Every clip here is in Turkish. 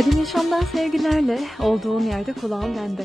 Kadim yaşamdan sevgilerle olduğun yerde kulağın bende.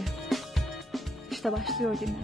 İşte başlıyor dinlence.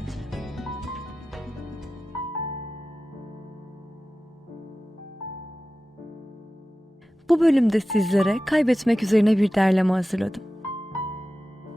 Bu bölümde sizlere kaybetmek üzerine bir derleme hazırladım.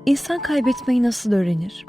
İnsan kaybetmeyi nasıl öğrenir?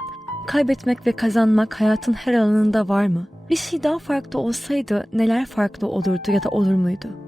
Kaybetmek ve kazanmak hayatın her alanında var mı? Bir şey daha farklı olsaydı neler farklı olurdu ya da olur muydu?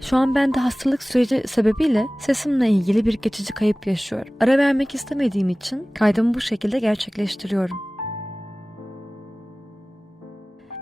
Şu an ben de hastalık süreci sebebiyle sesimle ilgili bir geçici kayıp yaşıyorum. Ara vermek istemediğim için kaydımı bu şekilde gerçekleştiriyorum.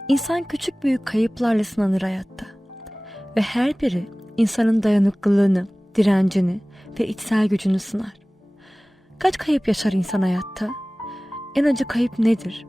İnsan küçük büyük kayıplarla sınanır hayatta. Ve her biri insanın dayanıklılığını, direncini ve içsel gücünü sınar. Kaç kayıp yaşar insan hayatta? En acı kayıp nedir?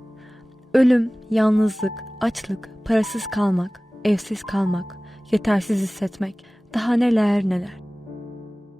Ölüm, yalnızlık, açlık, parasız kalmak, evsiz kalmak, yetersiz hissetmek, daha neler neler.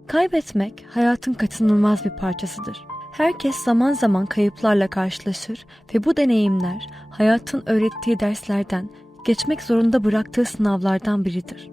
Kaybetmek hayatın kaçınılmaz bir parçasıdır. Herkes zaman zaman kayıplarla karşılaşır ve bu deneyimler hayatın öğrettiği derslerden, geçmek zorunda bıraktığı sınavlardan biridir.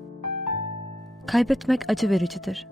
Kaybetmek acı vericidir.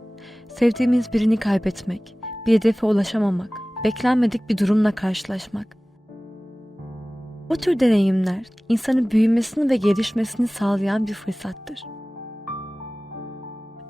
Sevdiğimiz birini kaybetmek, bir hedefe ulaşamamak, beklenmedik bir durumla karşılaşmak. Bu tür deneyimler insanı büyümesini ve gelişmesini sağlayan bir fırsattır.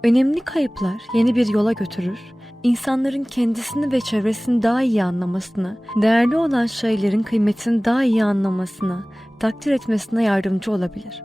Önemli kayıplar yeni bir yola götürür, insanların kendisini ve çevresini daha iyi anlamasını, değerli olan şeylerin kıymetini daha iyi anlamasına, takdir etmesine yardımcı olabilir.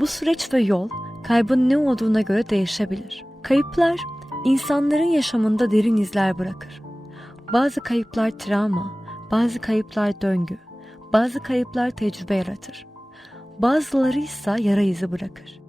Bu süreç ve yol kaybın ne olduğuna göre değişebilir. Kayıplar insanların yaşamında derin izler bırakır. Bazı kayıplar travma, bazı kayıplar döngü, bazı kayıplar tecrübe yaratır. Bazıları ise yara izi bırakır.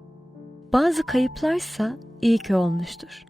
Bazı kayıplarsa iyi ki olmuştur.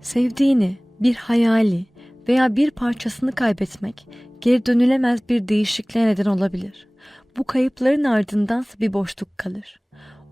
Sevdiğini, bir hayali veya bir parçasını kaybetmek geri dönülemez bir değişikliğe neden olabilir. Bu kayıpların ardındansa bir boşluk kalır.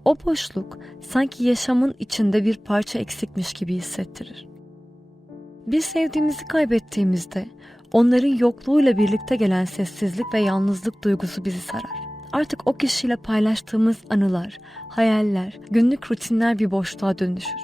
O boşluk sanki yaşamın içinde bir parça eksikmiş gibi hissettirir. Bir sevdiğimizi kaybettiğimizde onların yokluğuyla birlikte gelen sessizlik ve yalnızlık duygusu bizi sarar. Artık o kişiyle paylaştığımız anılar, hayaller, günlük rutinler bir boşluğa dönüşür.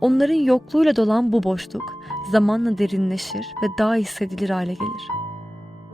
Onların yokluğuyla dolan bu boşluk zamanla derinleşir ve daha hissedilir hale gelir.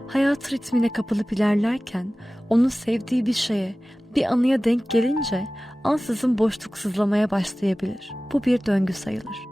Hayat ritmine kapılıp ilerlerken onu sevdiği bir şeye, bir anıya denk gelince ansızın boşluk sızlamaya başlayabilir. Bu bir döngü sayılır.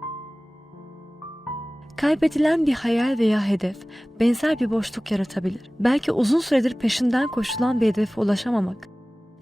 Kaybedilen bir hayal veya hedef benzer bir boşluk yaratabilir. Belki uzun süredir peşinden koşulan bir hedefe ulaşamamak.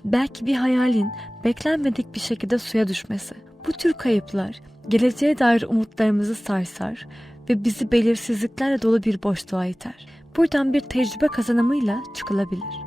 Belki bir hayalin beklenmedik bir şekilde suya düşmesi. Bu tür kayıplar geleceğe dair umutlarımızı sarsar ve bizi belirsizliklerle dolu bir boşluğa iter. Buradan bir tecrübe kazanımıyla çıkılabilir.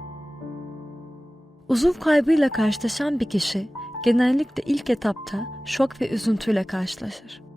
Uzuv kaybıyla karşılaşan bir kişi genellikle ilk etapta şok ve üzüntüyle karşılaşır.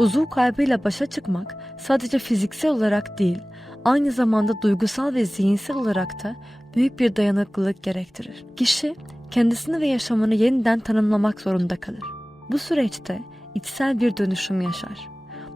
Uzuv kaybıyla başa çıkmak sadece fiziksel olarak değil, aynı zamanda duygusal ve zihinsel olarak da büyük bir dayanıklılık gerektirir. Kişi kendisini ve yaşamını yeniden tanımlamak zorunda kalır. Bu süreçte içsel bir dönüşüm yaşar.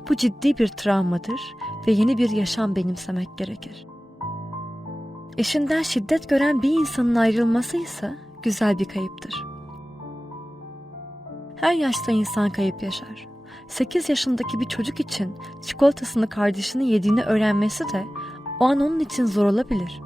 Bu ciddi bir travmadır ve yeni bir yaşam benimsemek gerekir. Eşinden şiddet gören bir insanın ayrılması ise güzel bir kayıptır. Her yaşta insan kayıp yaşar. 8 yaşındaki bir çocuk için çikolatasını kardeşinin yediğini öğrenmesi de o an onun için zor olabilir.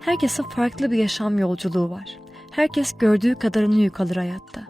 Herkesin farklı bir yaşam yolculuğu var. Herkes gördüğü kadarını yük alır hayatta.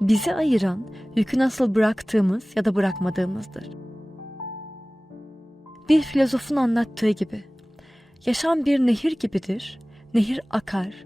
Bizi ayıran yükü nasıl bıraktığımız ya da bırakmadığımızdır. Bir filozofun anlattığı gibi, yaşam bir nehir gibidir. Nehir akar,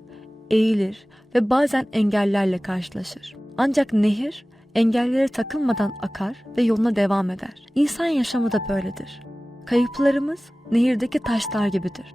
eğilir ve bazen engellerle karşılaşır. Ancak nehir engellere takılmadan akar ve yoluna devam eder. İnsan yaşamı da böyledir. Kayıplarımız nehirdeki taşlar gibidir.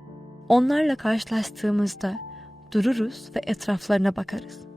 Onlarla karşılaştığımızda dururuz ve etraflarına bakarız.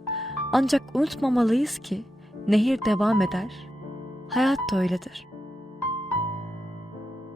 Ancak unutmamalıyız ki nehir devam eder, hayat da öyledir.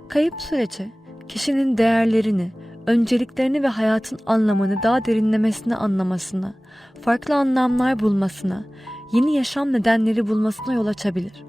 Kayıp süreci kişinin değerlerini, önceliklerini ve hayatın anlamını daha derinlemesine anlamasına, farklı anlamlar bulmasına, yeni yaşam nedenleri bulmasına yol açabilir.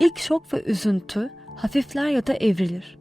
İlk şok ve üzüntü hafifler ya da evrilir.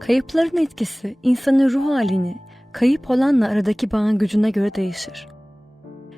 Kayıpların etkisi insanın ruh halini, kayıp olanla aradaki bağın gücüne göre değişir.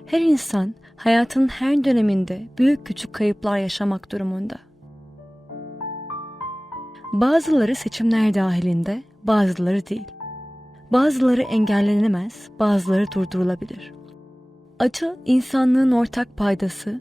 Her insan hayatının her döneminde büyük küçük kayıplar yaşamak durumunda. Bazıları seçimler dahilinde, bazıları değil. Bazıları engellenemez, bazıları durdurulabilir. Acı insanlığın ortak paydası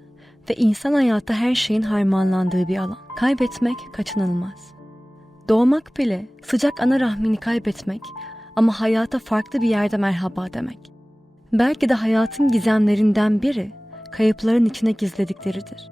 ve insan hayatı her şeyin harmanlandığı bir alan. Kaybetmek kaçınılmaz. Doğmak bile sıcak ana rahmini kaybetmek ama hayata farklı bir yerde merhaba demek. Belki de hayatın gizemlerinden biri kayıpların içine gizledikleridir.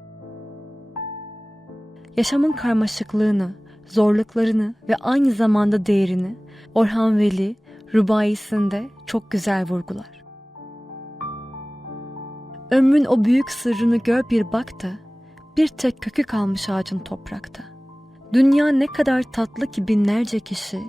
Yaşamın karmaşıklığını, zorluklarını ve aynı zamanda değerini Orhan Veli rubayisinde çok güzel vurgular. Ömrün o büyük sırrını gör bir bak da bir tek kökü kalmış ağacın toprakta. Dünya ne kadar tatlı ki binlerce kişi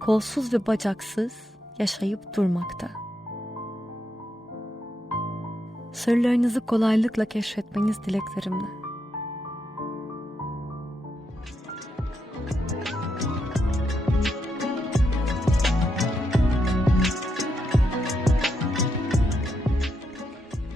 kolsuz ve bacaksız yaşayıp durmakta. Sırlarınızı kolaylıkla keşfetmeniz dileklerimle.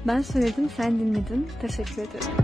Ben söyledim, sen dinledin. Teşekkür ederim.